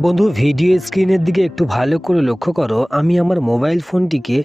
বন্ধু, ভিডিও স্ক্রিনের দিকে একটু ভালো করে লক্ষ্য করো। আমি আমার মোবাইল ফোনটিকে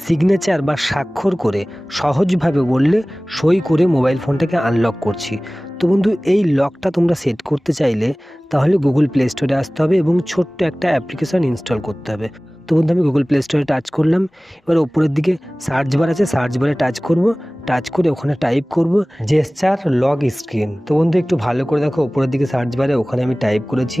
সিগনেচার বা স্বাক্ষর করে সহজভাবে বললে সই করে মোবাইল ফোনটাকে আনলক করছি। তো বন্ধু, এই লকটা তোমরা সেট করতে চাইলে তাহলে গুগল প্লে স্টোরে আসতে হবে এবং ছোট্ট একটা অ্যাপ্লিকেশন ইনস্টল করতে হবে। তো বন্ধু, আমি গুগল প্লে স্টোরে টাচ করলাম। এবার ওপরের দিকে সার্চ বার আছে সার্চ বারে টাচ করব। টাচ করে ওখানে টাইপ করব। জেস্টার লগ স্ক্রিন তো বন্ধু, একটু ভালো করে দেখো ওপরের দিকে সার্চ বারে ওখানে আমি টাইপ করেছি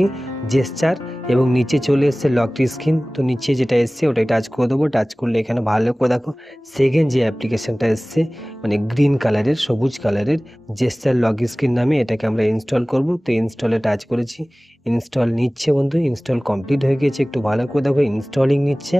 জেস্টার এবং নিচে চলে এসছে লকড স্ক্রিন তো নিচে যেটা এসছে, ওটাই টাচ করে দেবো। টাচ করলে এখানে ভালো করে দেখো সেকেন্ড যে অ্যাপ্লিকেশনটা এসছে মানে গ্রিন কালারের সবুজ কালারের জেস্টার লগ স্ক্রিন নামে এটাকে আমরা ইনস্টল করব। তো ইনস্টলে টাচ করেছি। ইনস্টল নিচ্ছে বন্ধু ইনস্টল কমপ্লিট হয়ে গেছে। একটু ভালো করে দেখো ইনস্টলিং নিচ্ছে,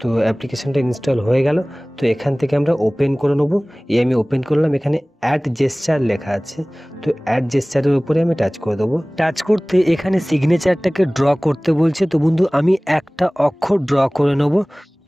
তো অ্যাপ্লিকেশানটা ইনস্টল হয়ে গেল। তো এখান থেকে আমরা ওপেন করে নেব। এই আমি ওপেন করলাম, এখানে অ্যাড জেস্টার লেখা আছে। তো অ্যাড জেস্টারের উপরে আমি টাচ করে দেবো। টাচ করতে এখানে সিগনেচারটাকে ড্র করতে বলছে। তো বন্ধু, আমি একটা অক্ষর ড্র করে নেব।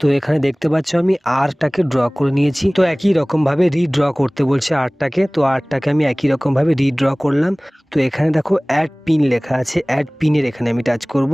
তো এখানে দেখতে পাচ্ছ আমি আরটাকে ড্র করে নিয়েছি। তো একই রকমভাবে রিড্র করতে বলছে আরটাকে। তো আরটাকে আমি একই রকমভাবে রিড্র করলাম। তো এখানে দেখো অ্যাড পিন লেখা আছে। অ্যাড পিনের এখানে আমি টাচ করব।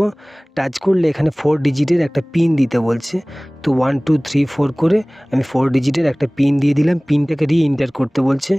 টাচ করলে এখানে ফোর ডিজিটের একটা পিন দিতে বলছে। তো ওয়ান টু থ্রি ফোর করে আমি ফোর ডিজিটের একটা পিন দিয়ে দিলাম। পিনটাকে রি এন্টার করতে বলছে।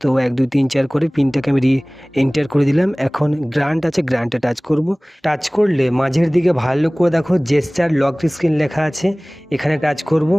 তো এক, দুই, তিন, চার করে পিনটাকে আমি রি এন্টার করে দিলাম। এখন গ্রান্ট আছে গ্রান্টে টাচ করব। টাচ করলে মাঝের দিকে ভালো করে দেখো জেস্টার লক স্ক্রিন লেখা আছে। এখানে টাচ করব।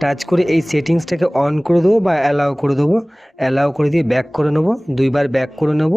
টাচ করে এই সেটিংসটাকে অন করে দেবো বা অ্যালাউ করে দেবো। অ্যালাউ করে দিয়ে ব্যাক করে নেব। দুইবার ব্যাক করে নেব।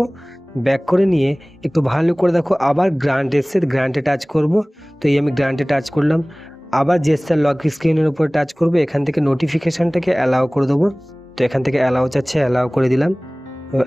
ব্যাক করে নিয়ে একটু ভালো করে দেখো আবার গ্রান্ট এসছে গ্রান্টে টাচ করব। তো এই আমি গ্রান্টে টাচ করলাম। আবার জেস্টার লক স্ক্রিনের উপর টাচ করব, এখান থেকে নোটিফিকেশানটাকে অ্যালাউ করে দেবো। তো এখান থেকে অ্যালাউ চাচ্ছে অ্যালাউ করে দিলাম।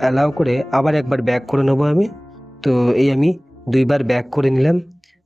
অ্যালাউ করে আবার একবার ব্যাক করে নেব আমি। তো এই আমি দুইবার ব্যাক করে নিলাম।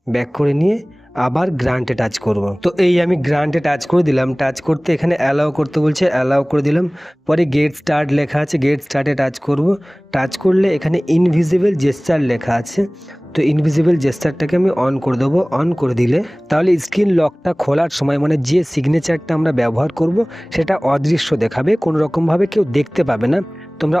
ব্যাক করে নিয়ে আবার গ্রান্টে টাচ করব। তো এই আমি গ্রান্টে টাচ করে দিলাম। টাচ করতে এখানে অ্যালাউ করতে বলছে অ্যালাউ করে দিলাম। পরে গেট স্টার্ট লেখা আছে গেট স্টার্টে টাচ করব। টাচ করলে এখানে ইনভিজিবল জেস্টার লেখা আছে। তো ইনভিজিবল জেস্টারটাকে আমি অন করে দেবো। অন করে দিলে তাহলে স্ক্রিন লকটা খোলার সময় মানে যে সিগনেচারটা আমরা ব্যবহার করব, সেটা অদৃশ্য দেখাবে। কোনো রকমভাবে কেউ দেখতে পাবে না। তোমরা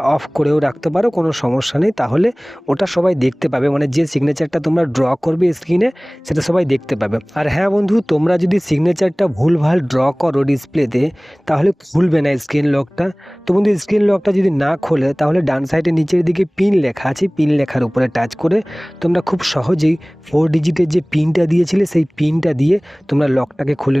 অফ করেও রাখতে পারো, কোনো সমস্যা নেই। তাহলে ওটা সবাই দেখতে পাবে। মানে যে সিগনেচারটা তোমরা ড্র করবে স্ক্রিনে সেটা সবাই দেখতে পাবে। আর হ্যাঁ বন্ধু, তোমরা যদি সিগনেচারটা ভুলভাল ড্র করো ডিসপ্লেতে তাহলে খুলবে না স্ক্রিন লকটা তো বন্ধু স্ক্রিন লকটা যদি না খোলে, তাহলে ডান সাইডে নিচের দিকে পিন লেখা আছে। পিন লেখার উপরে টাচ করে তোমরা খুব সহজেই ফোর ডিজিটের যে পিনটা দিয়েছিলে, সেই পিনটা দিয়ে তোমরা লকটাকে খুলে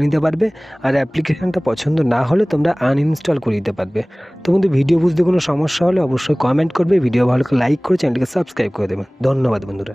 নিতে পারবে। আর অ্যাপ্লিকেশানটা পছন্দ না হলে তোমরা আনইনস্টল করে দিতে পারবে। তো বন্ধু ভিডিও বুঝতে কোনো সমস্যা হলে অবশ্যই কমেন্ট করবে। ভিডিও ভালো লাইক করে চ্যানেলকে সাবস্ক্রাইব করে দেবেন। ধন্যবাদ বন্ধুরা।